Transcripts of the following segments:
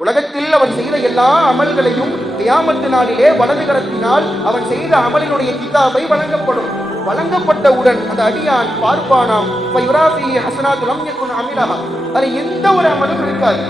உலகத்தில் அவன் செய்த எல்லா அமல்களையும் கியாமத்து நாளிலே வலது கரத்தினால் அவன் செய்த அமலினுடைய கிதாபை வழங்கப்படும். வழங்கப்பட்டவுடன் அந்த அடியான் பார்ப்பானாம். ஃபயுராஃபி ஹசனாத் லம் யகுன் அமிலஹா. அது எந்த ஒரு அமலும் இருக்காது.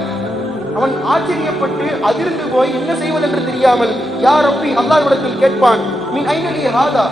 அவன் ஆச்சரியப்பட்டு அதிர்ந்து போய் என்ன செய்வதென்று தெரியாமல் யார் அப்பி அல்லாஹ்விடத்தில் கேட்பான் மின் ஐநலி ஹாதா?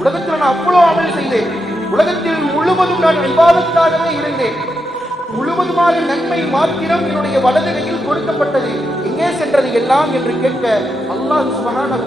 உலகத்தில் நான் அவ்வளோ அமல் செய்தேன். உலகத்தில் முழுவதும் நான் விவாதத்தாகவே இருந்தேன். முழுவதுமாக நன்மை மாத்திரம் என்னுடைய வலதுகையில் கொடுக்கப்பட்டது. எங்கே சென்றது எல்லாம் என்று கேட்க அல்லாஹ் சுபஹானஹு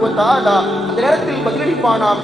அந்த நேரத்தில் பதிலளிப்பானாம்.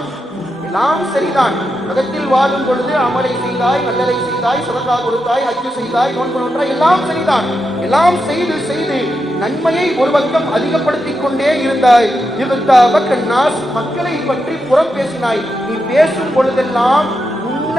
எல்லாம் சரிதான். உலகத்தில் வாழும் பொழுது அமலை செய்தாய் நல்லதை செய்தாய் சதகா கொடுத்தாய் அச்சு செய்தாய் நோன்பு நோன்றாய் எல்லாம் சரிதான். எல்லாம் செய்து செய்து நன்மையை ஒரு பக்கம் அதிகப்படுத்திக் கொண்டே இருந்தாய். நாஸ் மக்களை பற்றி புறம் பேசினாய் நீ பேசும் பொழுதெல்லாம்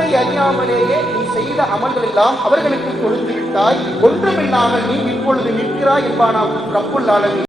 உன்னை அறியாமலேயே நீ செய்த அமல்கள் எல்லாம் அவர்களுக்கு கொடுத்து விட்டாய் ஒன்றுமில்லாமல் நீ இப்பொழுது நிற்கிறாய் என்பானாம். ரப்புல் ஆலமீன்